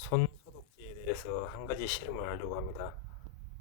손 소독제에 대해서 한 가지 실험을 하려고 합니다.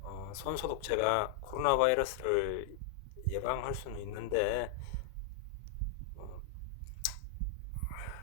어, 손 소독제가 코로나 바이러스를 예방할 수는 있는데 어,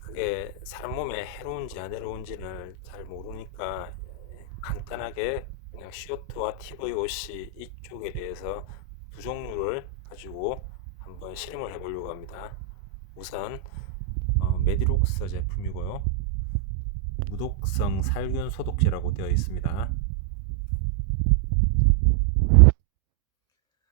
그게 사람 몸에 해로운지 안 해로운지를 잘 모르니까 간단하게 그냥 CO2와 TVOC 이쪽에 대해서 두 종류를 가지고 한번 실험을 해보려고 합니다. 우선 어, 메디록스 제품이고요. 무독성 살균 소독제라고 되어 있습니다.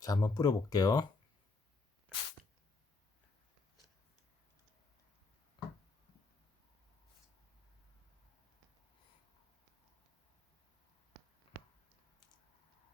자, 한번 뿌려 볼게요.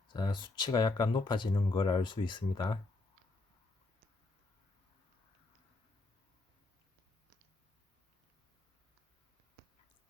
자, 수치가 약간 높아지는 걸 알 수 있습니다.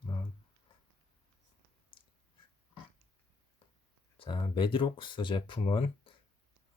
어, 자, 메디록스 제품은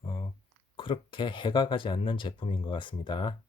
어, 그렇게 해가 가지 않는 제품인 것 같습니다.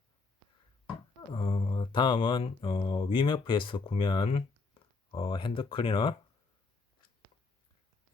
어, 다음은 어, 위메프에서 구매한 어, 핸드 클리너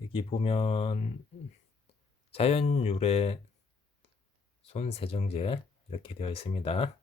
여기 보면 자연 유래 손 세정제 이렇게 되어 있습니다.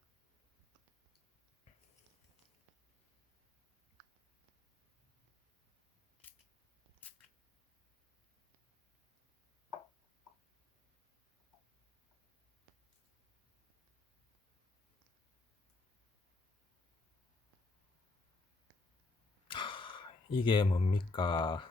이게 뭡니까?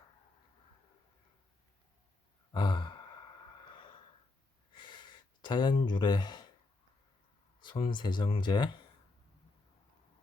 아, 자연 유래 손 세정제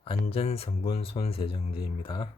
안전 성분 손 세정제입니다.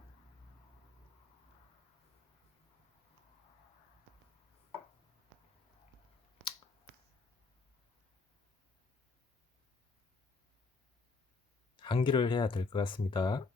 환기를 해야 될 것 같습니다.